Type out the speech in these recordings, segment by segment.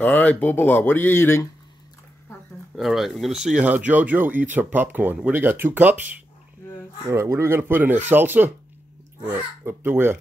All right, Bubala, what are you eating? Popcorn. All right, we're going to see how JoJo eats her popcorn. What do you got, two cups? Yeah. All right, what are we going to put in there? Salsa? All right, up to where?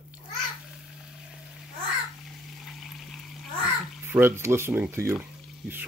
Fred's listening to you. He's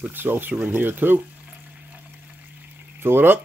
put salsa in here too. Fill it up.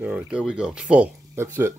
All right, there we go. It's full. That's it.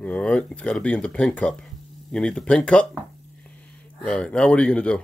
All right, it's got to be in the pink cup. You need the pink cup? All right, now what are you going to do?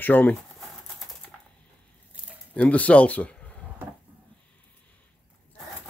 Show me. In the salsa.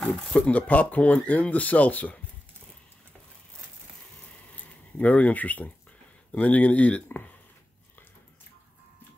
We're putting the popcorn in the salsa. Very interesting. And then you're going to eat it.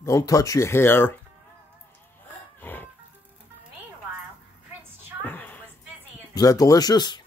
Don't touch your hair. Meanwhile, Prince Charming was busy in Is that delicious?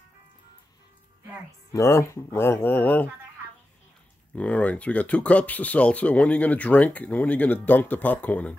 very No? Well, well, well. other how we feel. All right, so we got two cups of salsa. One you're going to drink, and one you're going to dunk the popcorn in.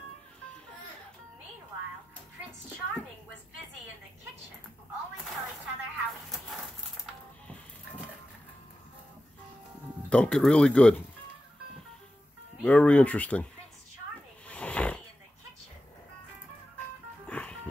Meanwhile, Prince Charming was busy in the kitchen. Always tell each other how we feel. Dunk it really good. Very interesting. Prince Charming was busy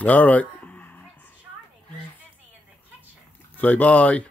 in. All right, Prince Charming was busy in say bye.